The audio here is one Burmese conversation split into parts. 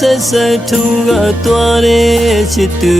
ဆက်ထုံးကသွားတဲ့ချစ်သူ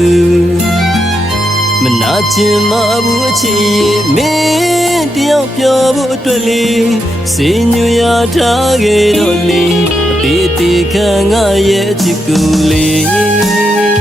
မနာကျင်မဘူးအချစ်ရဲ့မင်းတယောက်ပြောဖို့အတွက်လေးစိတ်ညူရထားခဲ့တော့လေအပေတေခံငါရဲ့အချစ်ကူလေး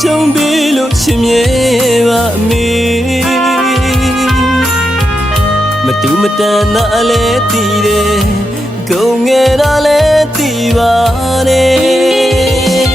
ရင်ရှုံးပြီးလို့ချင်မြဲပါအမေမတူမတန်တာလည်းတည်တယ်ဂုံငယ်တာလည်းတည်ပါတယ်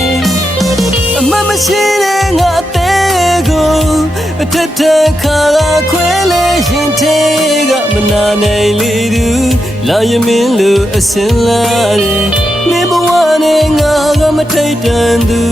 အမမရှိတဲ့ငါတဲ့ကိုအထက်ထက်ခါလာခွဲလဲရင်ထဲကမနာနိုင်လေသူလာရမင်းလို့အစင်လာတယ်နေဘဝနဲ့ငါကမထိတ်တန်သူ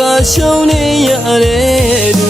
ကရှုံးနေရတဲ့သူ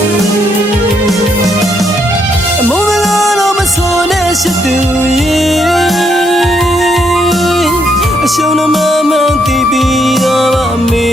အမောကလာတော့မဆိုနဲ့ရှိသူရဲ့အရှုံးမမှန်တည်ပြီးတော့ပါမေ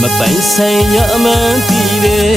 မပိုင်ဆိုင်ရအမှန်တည်တယ်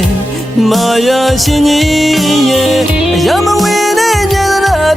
မာယာရှင်ကြီးရဲ့အရာမဝင်တဲ့ညရာတဲ့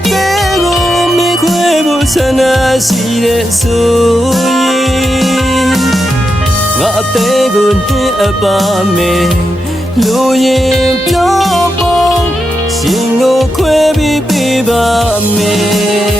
ကိုမေခွဲဖို့ဆန္ဒရှိတဲ့ဆိုရင် ငါအသေးကိုနှင်းအပါမယ်လူရင်ပြောပေါ်ရှင်ကိုခွဲပြီးပြပါမယ်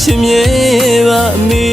ပြီးလို့ချင်မြဲပါအမေ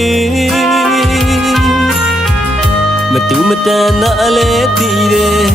မတူမတန်တာလည်းတည်တယ်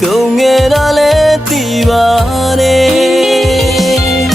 ဂုံငယ်တာလည်းတည်ပါတယ်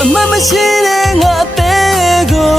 အမမရှိတဲ့ငါတဲ့ကို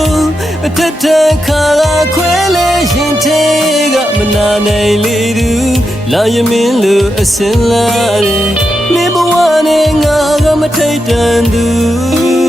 အထက်ထက်ခါလာခွဲလဲရင်ထဲကမနာနိုင်လေသူလာရမင်းလို့အစင်လာတယ်နေဘဝနဲ့ငါကမထိတ်တန်သူအခါ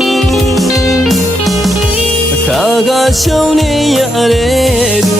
ကရှုံးနေရတဲ့သူ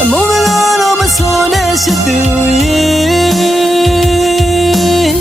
အမောကလာတော့မဆိုနဲ့ရှိသူရဲ့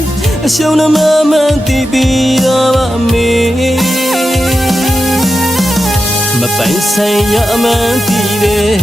အရှုံးမမှန်တည်ပြီးတော့ပါမေမပိုင်ဆိုင်ရအမှန်တည်တယ်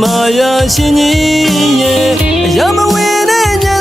မာယာရှင်ကြီးရဲ့အရာမဝင်တဲ့ညရာ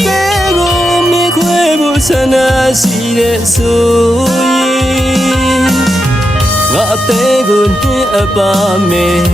တဲ့ကိုမေခွဲဖို့ဆန္ဒရှိတဲ့ဆိုရင် ငါအသေးကိုနှင်းအပါမယ်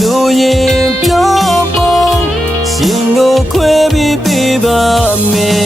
လူရင်ပြောပေါ်ရှင်ကိုခွဲပြီးပြပါမယ်